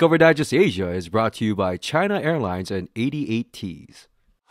Discover Digest Asia is brought to you by China Airlines and 88Ts.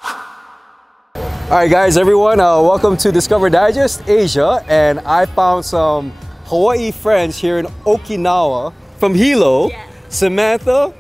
All right, guys, everyone, uh, welcome to Discover Digest Asia. And I found some Hawaii friends here in Okinawa from Hilo. Yeah. Samantha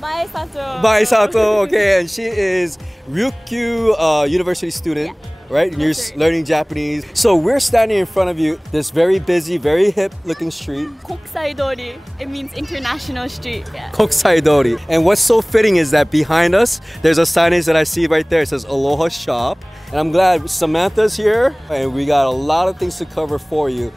Bye, Sato. Baisato, okay, and she is Ryukyu uh, University student, right? And you're learning Japanese. So we're standing in front of you, this very busy, very hip looking street, Kokusai Dori. It means international street. Yeah. Kokusai Dori. And what's so fitting is that behind us, there's a signage that I see right there. It says Aloha Shop. And I'm glad Samantha's here, and we got a lot of things to cover for you.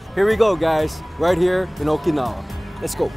Here we go, guys, right here in Okinawa. Let's go.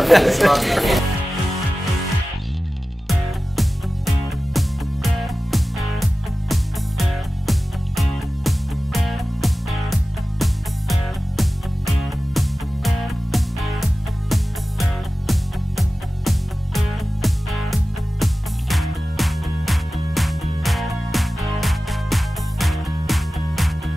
perfect.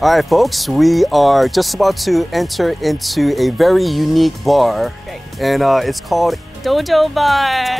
All right, folks, we are just about to enter into a very unique bar, Right. and uh, it's called Dojo bar.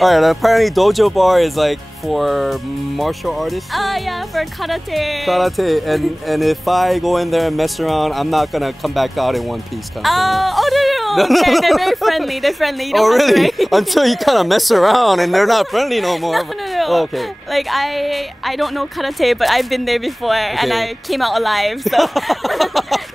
All right, apparently Dojo Bar is like for martial artists, Ah, yeah, for karate. karate, and and if I go in there and mess around, I'm not gonna come back out in one piece, kind of Uh, oh, no, no, no. They're, they're very friendly. They're friendly. You. Oh, really? Until you kind of mess around and they're not friendly no more. No, no, no. Oh, okay. Like I, I don't know karate, but I've been there before, and I came out alive. So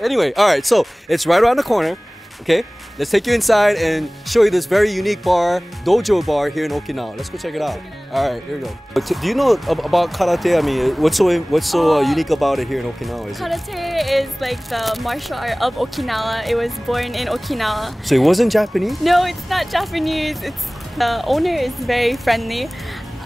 Anyway, all right, so it's right around the corner. Okay, let's take you inside and show you this very unique bar, Dojo Bar here in Okinawa. Let's go check it out. All right, here we go. But do you know about karate? I mean, what's so what's so uh, Uh, unique about it here in Okinawa? Is karate is like the martial art of Okinawa. It was born in Okinawa. So it wasn't Japanese? No, it's not Japanese. It's the owner is very friendly.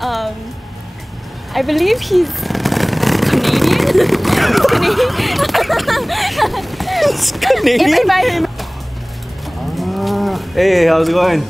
Um, I believe he's Canadian. It's if, Canadian. if I remember. Hey, how's it going?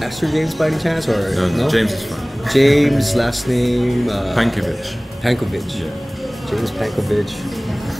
Master James by any chance or No, James is fine. James last name uh, Pankovic. Pankovic. James Pankovic.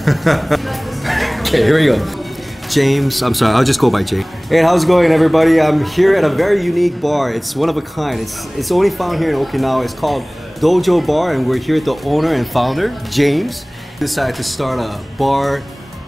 okay, here we go. James, I'm sorry, I'll just go by James. Hey, how's it going, everybody? I'm here at a very unique bar. It's one of a kind. It's it's only found here in Okinawa. It's called Dojo Bar, and we're here with the owner and founder, James. Decided to start a bar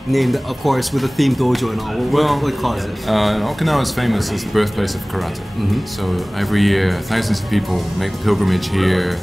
named, of course, with a theme dojo and all. What, Well, what cause it? Uh, Okinawa is famous as the birthplace of karate. So every year, thousands of people make pilgrimage here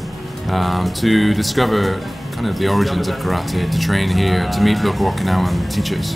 um, to discover kind of the origins of karate, to train here, to meet local Okinawan teachers.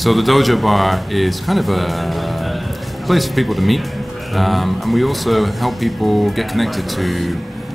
So the dojo bar is kind of a place for people to meet, um, and we also help people get connected to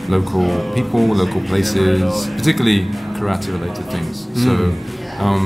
local people, local places, particularly karate-related things. So. Um,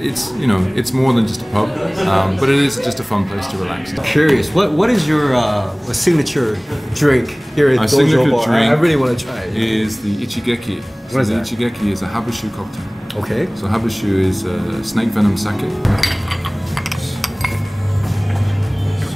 it's you know it's more than just a pub, um, but it is just a fun place to relax. I'm Curious, what what is your uh, signature drink here at Our Dojo Bar? I- I really want to try it. Is the ichigeki? So What is the that? ichigeki is a habushu cocktail. Okay. So habushu is uh, snake venom sake.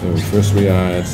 So first we add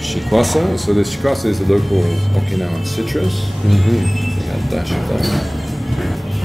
shikwasa. So the shikwasa is a local Okinawan citrus. Mm-hmm. We add dash of that.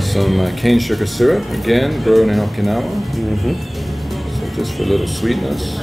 Some uh, cane sugar syrup, again grown in Okinawa. Mm-hmm. So just for a little sweetness.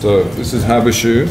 So this is habushu.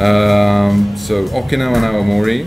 Um, so Okinawan awamori,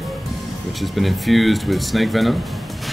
which has been infused with snake venom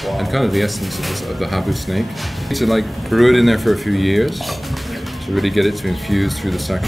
and kind of the essence of, this, of the habu snake. To like brew it in there for a few years to really get it to infuse through the sake.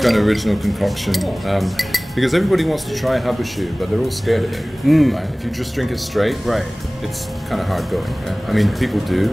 Kind of original concoction. Um, because everybody wants to try habushu, but they're all scared of it. Right? If you just drink it straight, Right. it's kind of hard going. Yeah? I mean, people do.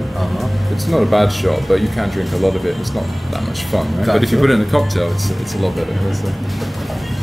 It's not a bad shot, but you can't drink a lot of it. It's not that much fun. Right? But if you put it in a cocktail, it's, it's a lot better.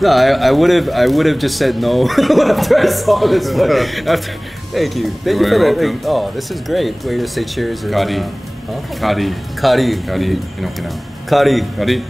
No, I, I would have I would have just said no after I saw this one. After, thank you. Thank you You're for that. welcome. Thank- oh, this is great. Way to say cheers. Kari. uh, huh? Kari. Kari. Kari in Okinawa. Kari. Kari.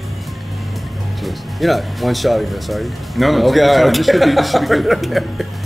You're not one shot of this, are you? No, no. Okay, all right. This should be. This should be good.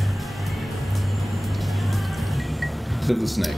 Of the snake.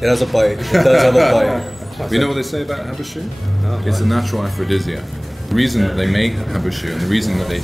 It has a bite. It does have a bite. you know what they say about habushu? It's a natural aphrodisiac. The reason that they make habushu and the reason that they,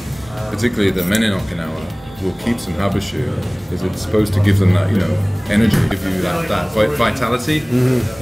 particularly the men in Okinawa, will keep some habushu is it's supposed to give them that, you know, energy, give you that, that vi- vitality,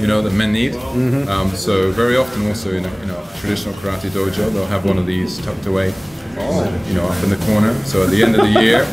you know, that men need. Um, so very often also in a, in a traditional karate dojo, they'll have one of these tucked away. You know, up in the corner. So at the end of the year,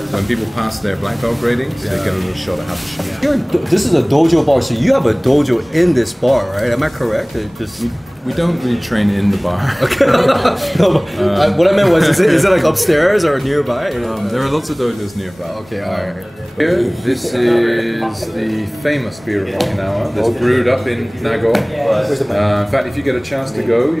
when people pass their black belt gradings, they get a little shot of habushu. You're, this is a dojo bar, so you have a dojo in this bar, right? Am I correct? It just We don't really train in the bar. no, but I- what I meant was, is it, is it like upstairs or nearby? Um, there are lots of dojos nearby. okay, all right. Here, this is the famous beer of Okinawa that's brewed up in Nago. Uh, in fact, if you get a chance to go, you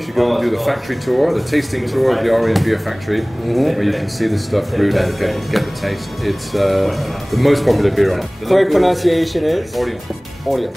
should go and do the factory tour, the tasting tour of the Orient Beer Factory, where you can see the stuff brewed and get, get the taste. It's uh, the most popular beer on it. The Correct pronunciation is Orion. Orion.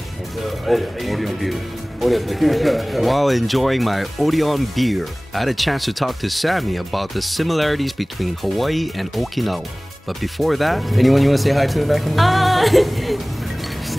Orion beer. While enjoying my Orion beer, I had a chance to talk to Sammy about the similarities between Hawaii and Okinawa. But before that, anyone you want to say hi to back in the Uh,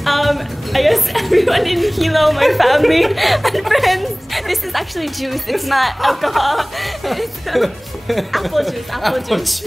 um, I guess everyone in Hilo, my family and friends. This is actually juice. It's not alcohol. It's uh, apple juice. Apple juice.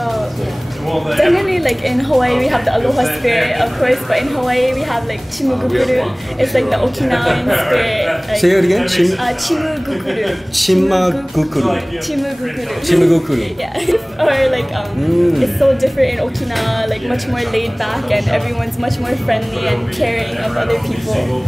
Oh, definitely, like in Hawaii, we have the aloha spirit, of course. But in Hawaii, we have like chimugukuru. It's like the Okinawan spirit. Like, Say it again. Chim- Uh, chimugukuru. Chimagukuru. Chimugukuru. Chimagukuru. Yeah, or like um, it's so different in Okinawa, like much more laid back, and everyone's much more friendly and caring of other people.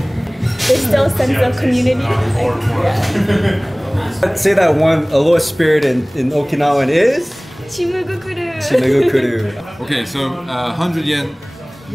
There's still a sense of community. Like, yeah. Say that one aloha spirit in, in Okinawan is Chimugukuru. Chimagukuru. Okay, so uh, 100 yen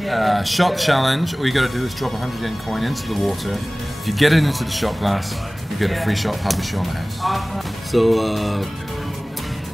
uh, shot challenge. All you got to do is drop a 100 yen coin into the water. If you get it into the shot glass, you get a free shot of habushu on the house. So uh,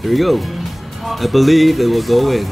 here we go. I believe it will go in.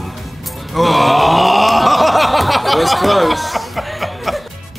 It was close.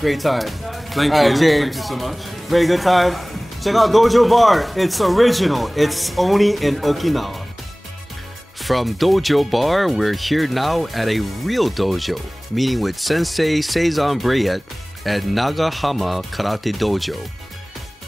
Great time. Thank All you. right, James. Thank you so much. Very good time. Check out Dojo Bar. It's original. It's only in Okinawa. From Dojo Bar, we're here now at a real dojo, meeting with Sensei Seizan Breyette at Nagahama Karate Dojo,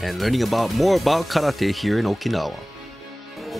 and learning about more about karate here in Okinawa.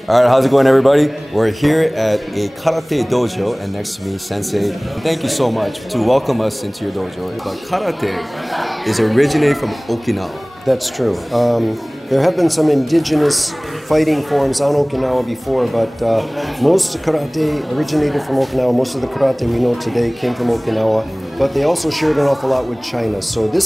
All right, how's it going, everybody? We're here at a karate dojo, and next to me, Sensei. Thank you so much to welcome us into your dojo. But karate is originated from Okinawa. That's true. Um, there have been some indigenous fighting forms on Okinawa before, but uh, most karate originated from Okinawa. Most of the karate we know today came from Okinawa, but they also shared an awful lot with China. So this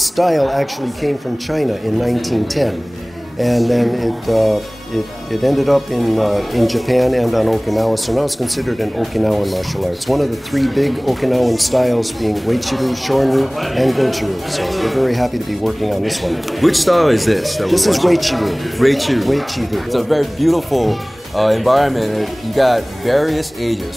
style actually came from China in 1910, and then it uh, it, it ended up in uh, in Japan and on Okinawa. So now it's considered an Okinawan martial arts. One of the three big Okinawan styles being Uechi-ryu, Shorin-ryu, and Goju-ryu. So we're very happy to be working on this one. Which style is this? This we're is watching? Uechi-ryu. Reichu. Uechi-ryu. It's a very beautiful uh, environment. You got various ages,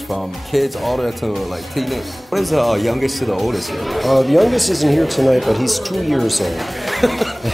from kids all the way to like teenage. What is the uh, youngest to the oldest here? Uh, the youngest isn't here tonight, but he's two years old.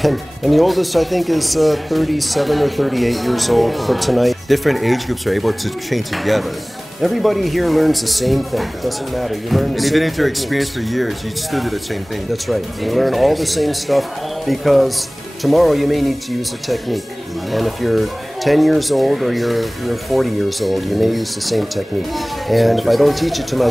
and, and the oldest, I think, is uh, 37 or 38 years old for tonight. Different age groups are able to train together. Everybody here learns the same thing. It doesn't matter. You learn the And even if you're experienced for years, you still do the same thing. That's right. You learn all the same stuff because tomorrow you may need to use a technique. And if you're 10 years old or you're, you're 40 years old, you may use the same technique. And if I don't teach it to my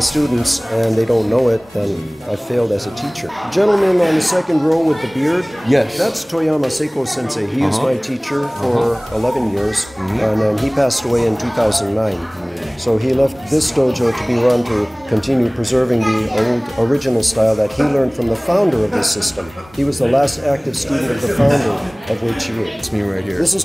students and they don't know it, then I failed as a teacher. Gentleman on the second row with the beard, Yes. that's Toyama Seiko Sensei. He was uh-huh. my teacher for uh-huh. 11 years, mm-hmm. and then he passed away in 2009. So he left this dojo to be run to continue preserving the old original style that he learned from the founder of this system. He was the last active student of the founder of Uechi-ryu. It's me right here. This is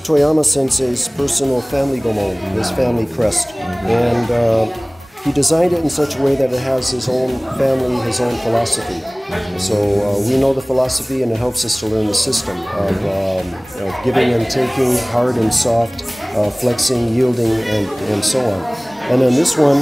Toyama Sensei's personal family gomon, his family crest, and uh, he designed it in such a way that it has his own family, his own philosophy. So uh, we know the philosophy, and it helps us to learn the system of, um, of giving and taking, hard and soft, uh, flexing, yielding, and, and so on. And then this one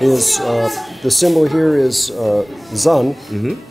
is uh, the symbol here is uh, Zan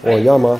or Yama,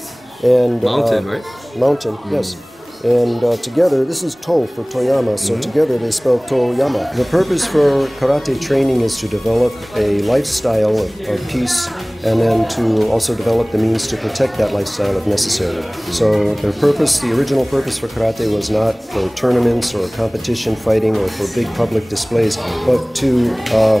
and uh, Mountain, right? Mountain, yes. And uh, together, this is To for Toyama, so together they spell Toyama. The purpose for karate training is to develop a lifestyle of, of peace and then to also develop the means to protect that lifestyle if necessary. So the purpose, the original purpose for karate was not for tournaments or competition fighting or for big public displays, but to uh,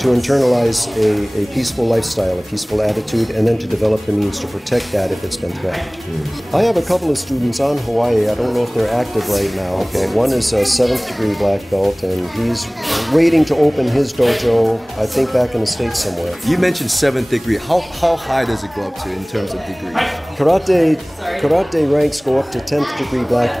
to internalize a, a peaceful lifestyle, a peaceful attitude, and then to develop the means to protect that if it's been threatened. Hmm. I have a couple of students on Hawaii. I don't know if they're active right now. Okay. One is a seventh degree black belt, and he's waiting to open his dojo, I think back in the States somewhere. You mentioned seventh degree. How how high does it go up to in terms of degrees? Karate, karate ranks go up to 10th degree black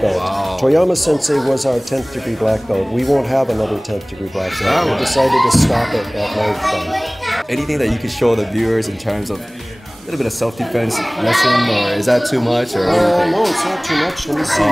belt. Toyama Sensei was our 10th degree black belt. We won't have another 10th degree black belt. We decided to stop it at ninth belt. Anything that you could show the viewers in terms of a little bit of self defense lesson, or is that too much, or Uh, no, it's not too much. Let me see.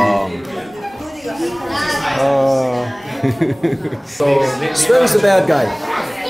Uh, so Sven's a bad guy.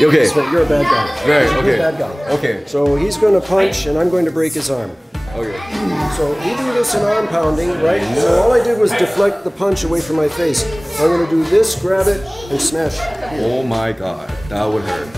Okay. Sven, you're a bad guy. Right, You're a bad guy. Okay. So he's going to punch, and I'm going to break his arm. Okay. So we do this in arm pounding, right? So all I did was deflect the punch away from my face. I'm going to do this, grab it, and smash. Oh my God, that would hurt.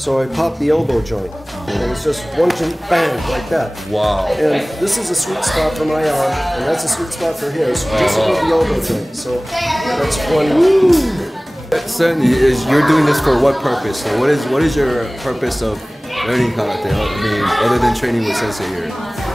So I pop the elbow joint. And it's just one, two, bang, like that. Wow. And this is a sweet spot for my arm, and that's a sweet spot for his. Just above the elbow joint. So that's one. Certainly, is you're doing this for what purpose? So what is what is your purpose of learning karate? I mean, other than training with sensei here.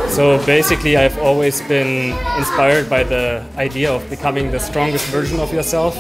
So basically, I've always been inspired by the idea of becoming the strongest version of yourself.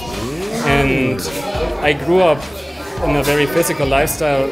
And I grew up in a very physical lifestyle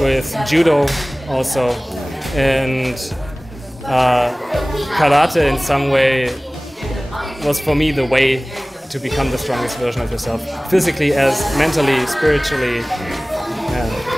with judo also. And uh, karate, in some way, was for me the way to become the strongest version of yourself, physically as mentally, spiritually, and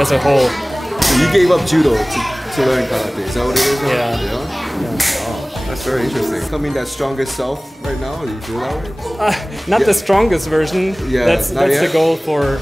as a whole. So you gave up judo to, to learn karate. Is that what it is? now? Yeah. Yeah. Wow, that's very interesting. Becoming that strongest self right now. Do you feel that way? not Yeah. the strongest version. Yeah, that's that's yet. the goal for,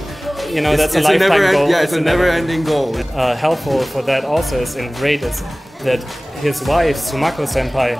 you know, that's it's a lifetime never goal. Yeah, it's, a never-ending goal. Uh, helpful for that also is in great is that his wife Sumako Senpai,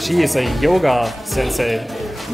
she is a yoga sensei.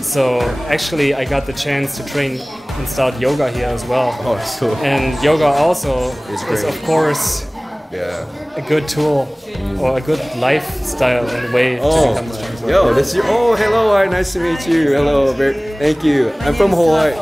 So actually, I got the chance to train and start yoga here as well. Oh, that's cool. And yoga also It's is of course Yeah. a good tool or a good lifestyle and way to Oh, become the yo, this is your. Oh, hello. Hi, nice to meet you. Hello. Very, thank you. I'm from Hawaii.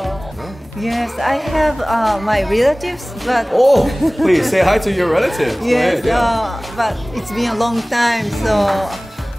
Yes, I have uh, my relatives, but Oh, please say hi to your relatives. Yes, ahead, yeah. uh, but it's been a long time, so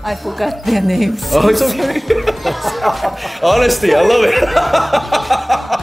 I forgot their names. Oh, it's okay. Honesty, I love it.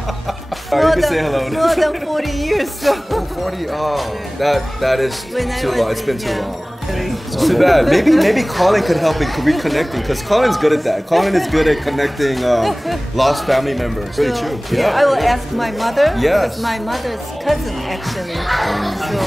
Alright, you can say hello. more than 40 years. So 40. Oh, that that is when too long. It's been too yeah. long. It's too bad. Maybe maybe Colin could help in reconnecting because Colin's good at that. Colin is good at connecting um, lost family members. Really So, true. I will ask my mother. Yes. Because my mother's cousin actually. So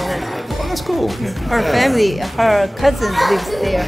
Oh, that's cool. her family, her cousin lives there.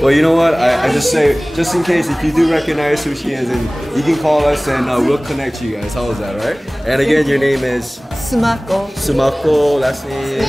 Well, you know what? I, I just say, just in case, if you do recognize who she is, and you can call us and uh, we'll connect you guys. How is that, right? And again, your name is Sumako, Sumako, last name.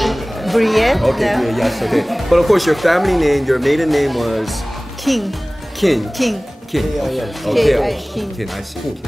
Breyette, Okay, yeah. yeah, yes, okay. But of course, your family name, your maiden name was King, King. King. King. K-I-N. Okay. K-I-N. Kin, I see.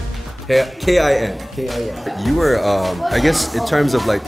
K I N. K I N. You were, um, I guess, in terms of like,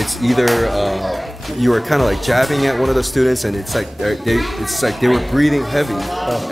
it's either uh, you were kind of like jabbing at one of the students, and it's like they're- they, it's like they were breathing heavy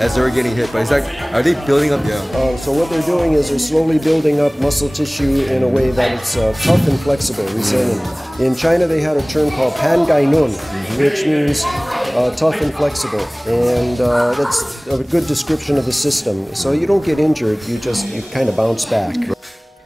as they were getting hit. But it's like, are they building up? Yeah. Uh, so what they're doing is they're slowly building up muscle tissue in a way that it's uh, tough and flexible, resilient. In China, they had a term called pan gai nun, which means uh, tough and flexible, and uh, that's a good description of the system. So you don't get injured; you just you kind of bounce back.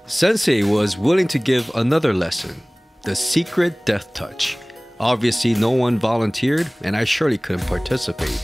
Sensei was willing to give another lesson the secret death touch. Obviously, no one volunteered, and I surely couldn't participate.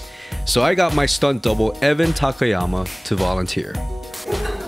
So I got my stunt double, Evan Takayama, to volunteer.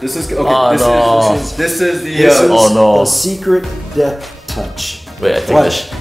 This is okay. Oh, this, no. is, this is this is the This uh, is Oh, no. the secret death touch. Wait, I think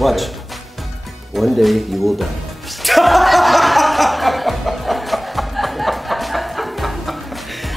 Watch, watch. One day you will die.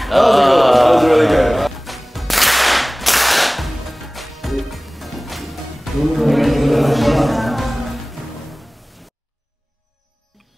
that was really good.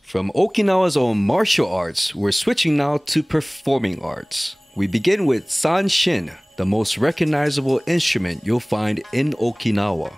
From Okinawa's own martial arts, we're switching now to performing arts. We begin with Sanshin, the most recognizable instrument you'll find in Okinawa.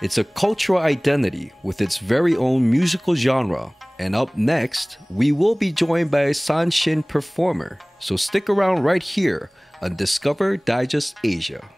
It's a cultural identity with its very own musical genre. And up next, we will be joined by a Sanshin performer. So stick around right here on Discover Digest Asia.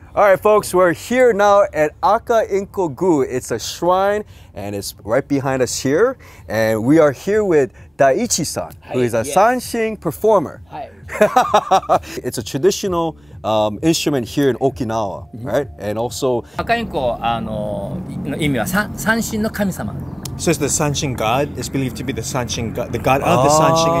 All right, folks, we're here now at Aka Inkogu. It's a shrine and it's right behind us here. And we are here with Daichi-san, who is a yes. Performer. Hi. it's a traditional um, instrument here in Okinawa, mm-hmm. right? And also... Aka Inko, あの、の意味は三線の神様。so it's the Sanshin god. It's believed to be the Sanshin god, the god of the Sanshin ah,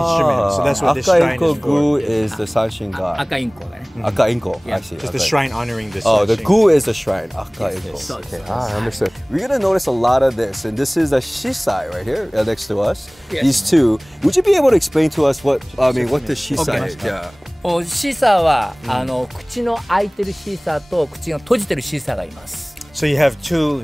instrument. So that's what Aka this shrine Inko is for. Is the Sanshin god. Aka Inko mm-hmm. Akka Inko. Yeah. I see. Just the shrine honoring this. Oh, the gu is the shrine. Akka yes, Inko. Okay, yes. ah, understood. We're gonna notice a lot of this, and this is a shisa right here uh, next to us. Yes. These two. Would you be able to explain to us what I mean? What the shisa okay. is? Yeah. シーサーは、うん、あの口の開いてるシーサーと口が閉じてるシーサーがいます。So mm. you have two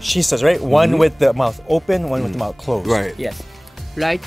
shisas, One、mm-hmm. with the mouth open, one with the mm. mouth closed. Right. Yes. Right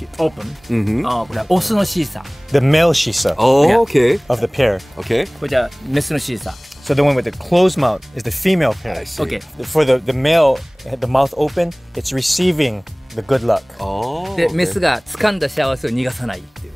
口オープン、あこれはオスのシーサー The male shisa Oh, Yeah. okay. of the pair. Okay. これじゃあメスのシーサー So the one with the closed mouth is the female pair. OK For the, the male, the mouth open, it's receiving the good luck. Oh. で okay. メスが掴んだ幸せを逃がさないっていう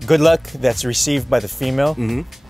The good luck that's received by the female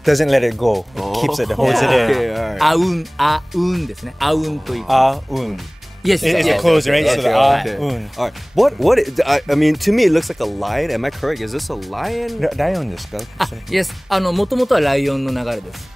doesn't let it go. It keeps it, it holds Okay, it in. all right. あうんあうんですねあうんという Ah, un. Yes It- It's yes, a closed, right? So Okay, the ah, okay. un. All right. What? What? I, I mean, to me, it looks like a lion. Am I correct? Is this a lion? Lion this guy. あ Yes あのもともとはライオンの流れです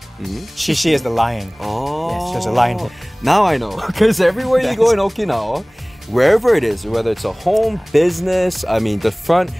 Shishi is the lion. Oh. There's a lion. Now I know. Because everywhere you go in Okinawa, wherever it is, whether it's a home, business, I mean, the front,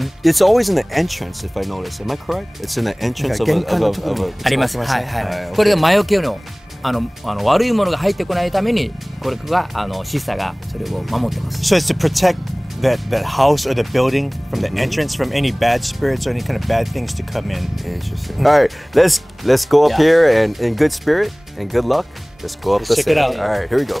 it's always in the entrance, if I notice. Am I correct? It's in the entrance of a, of a, of a あります。そうはいそうはい。はいこれが魔除けの あのあの悪いものが入ってこないためにこれがあのシーサーがそれを守ってます。So it's to protect that, that house or the building from the entrance from any bad spirits or any kind of bad things to come in. Interesting. All right, let's let's go up here and in good spirit and good luck. Let's go up let's the check city. it out. All right, here we go.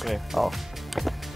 Okay. Oh.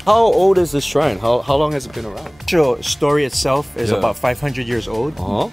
How old is this shrine? How, how long has it been around? The story itself is yeah. about 500 years old. Uh-huh.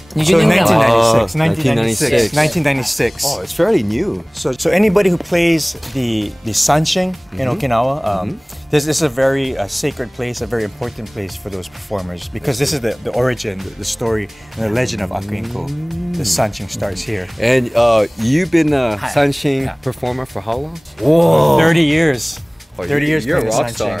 1996, 1996, 1996. Oh, it's fairly new. So, so anybody who plays the the sanshin mm -hmm. in mm-hmm. Okinawa, um, mm -hmm. this, this, is a very uh, sacred place, a very important place for those performers because this is the, the origin, the, the story, and the legend of Akuinko. Mm -hmm. The sanshin starts mm-hmm. here. And uh, you've been a sanshin yeah. performer for how long? Whoa, 30 years. Oh, 30 you, years You're a rock star.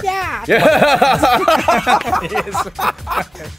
Yeah. yeah.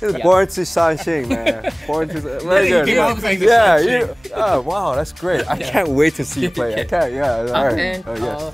He's born to Sanshin, man. Born to very good. Yeah. You, oh, wow, that's great. I can't wait to see you play. I can't. Yeah. All right. And, oh, uh, mm. yes.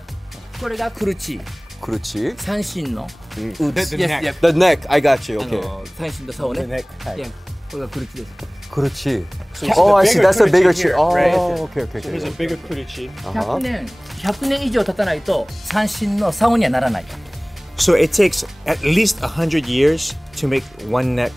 これがクルチ。クルチ。三線の。The neck. The neck. I got you. Okay. 三線の竿ね。The neck. Yeah. Well, 그렇지. 그렇지. So oh, I see. That's a bigger here, Oh, right? okay, okay. So here's a bigger kuruchi. 100年, 100年以上経たないと三線の竿にはならない。So it takes at least 100 years to make one neck,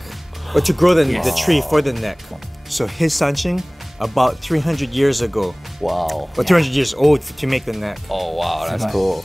or to grow the, yes. the tree for the neck. So his sanshin, about 300 years ago. Wow. Or 300 yeah. years old to make the neck. Oh, wow. That's cool.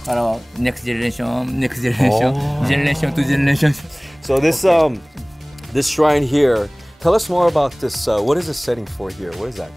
Next generation, next generation, oh. generation to generation. So this, um, this shrine here, Tell us more about this. Uh, what is this setting for here? What is that?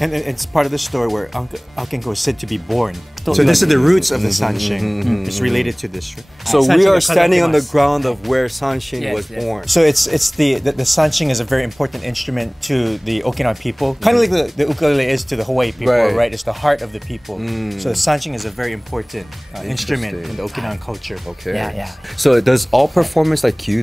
And, and it's part of the story where Akenko is said to be born. So this is the roots of the sanshin. Mm-hmm. Mm-hmm. It's related to this. So Sanshin we are standing on the ground of where Sanshin Yes, was yes. born. So it's it's the the, the sanshin is a very important instrument to the Okinawan people, kind of mm-hmm. like the, the ukulele is to the Hawaii people, Right. right? It's the heart of the people. Mm. So the sanshin is a very important uh, instrument in the Okinawan culture. Okay. Yeah, yeah. So does all performers like you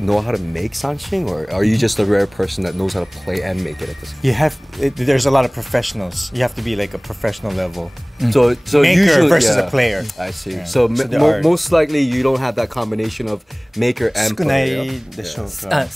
know how to make Sanshin, or are you just a rare person that knows how to play and make it at this? You have it, there's a lot of professionals. You have to be like a professional level. So so Maker usually, versus yeah. a player. I see. Yeah. So, so mo most likely you don't have that combination of maker and player. Yeah.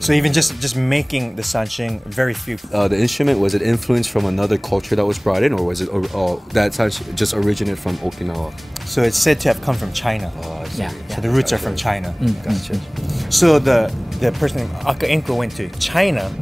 So even just just making the sanshin, very few. Uh, the instrument was it influenced from another culture that was brought in, or was it or, or that just originated from Okinawa? So it's said to have come from China. Oh, yeah, So the roots gotcha. are from China. Mm. Gotcha. So the the person Aka Enko went to China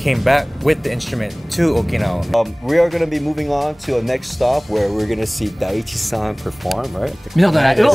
came back with the instrument to Okinawa. Um, we are going to be moving on to a next stop where we're going to see Daiichi-san perform, right? 見たことない No, よ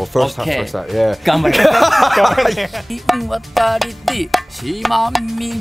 no, first time, Okay. first time, yeah. 頑張れ渡りで島民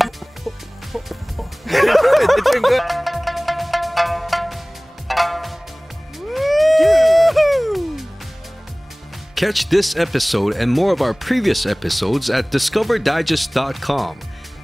Catch this episode and more of our previous episodes at discoverdigest.com.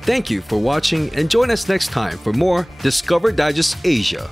Thank you for watching and join us next time for more Discover Digest Asia.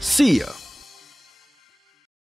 See ya!